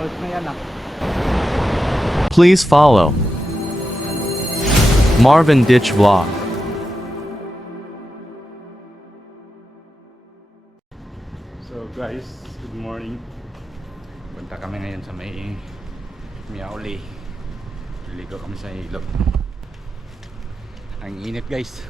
falls na yan ah. Please follow Marvin Ditch Vlog. So guys, good morning. Punta kami ngayon sa may Miauli. Liligo kami sa ilog. Ang init guys.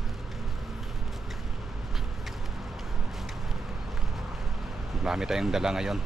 Marami tayong dala ngayon.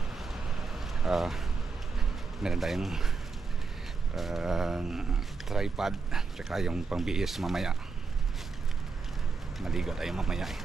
Ah, meron tayong ah, tripod tsaka yung pang-BS mamaya. Maligo tayo mamaya eh.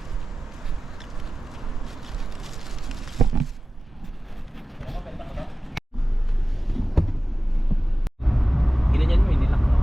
Ginanyan mo, inilak mo.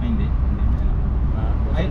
Ay, hindi. hindi. Ay,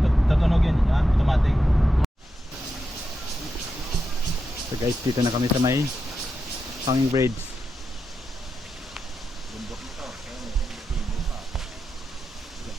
na kami sa may hanging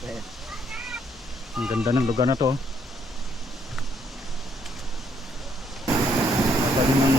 braids. Ang ganda ng lugar na to. Pwede ng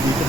dito.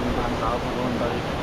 Mga tao pupunta dito.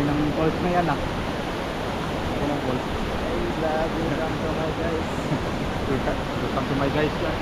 Falls na yan ah. Falls. Hey vlog, welcome to my guys. welcome, to my guys vlog.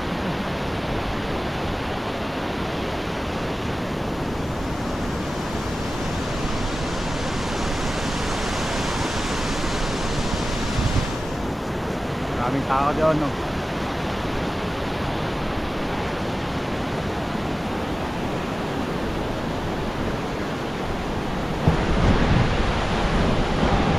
Maraming tao doon no.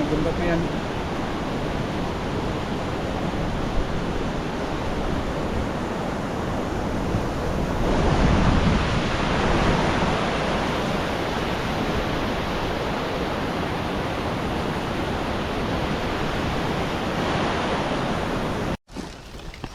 Ang yan.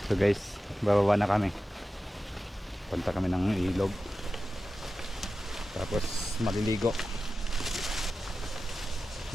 So guys, bababa na kami. Punta kami ng ilog. Tapos maliligo.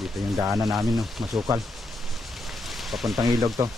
Dito yung daanan namin no, masukal. Papuntang ilog to.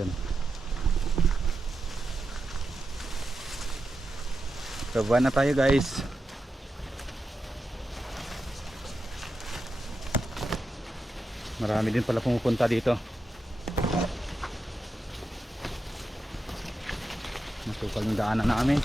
Yan. Baba na tayo guys. Marami din pala pumupunta dito. Masukal yung daanan namin.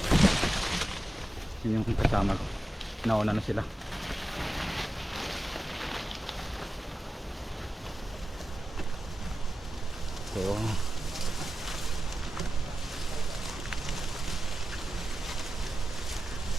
Yun yung kasama ko. Nauna na sila. So,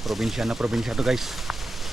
probinsya na probinsya to guys.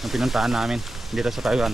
Ang pinuntahan namin dito sa Taiwan.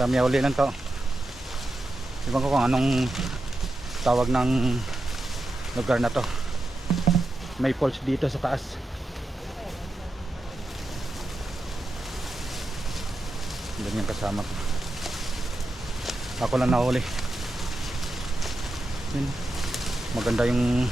Sa Miauli lang to. Iban ko kung anong tawag ng lugar na to. May falls dito sa taas. Doon yung kasama ko. Ako lang nahuli. Yun. Maganda yung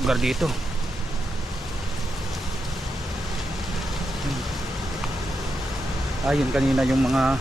lugar dito. Yun. Ayun kanina yung mga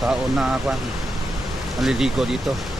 tao na kwan naliligo dito.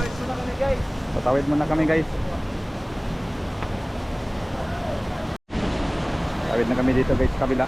Guys, natawid mo na kami guys. Patawid muna kami guys. Tawid na kami dito guys, kabila.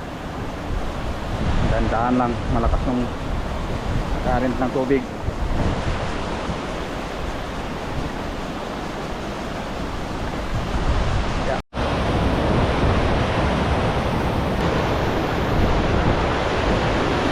Dandaan lang, malakas ng current ng tubig.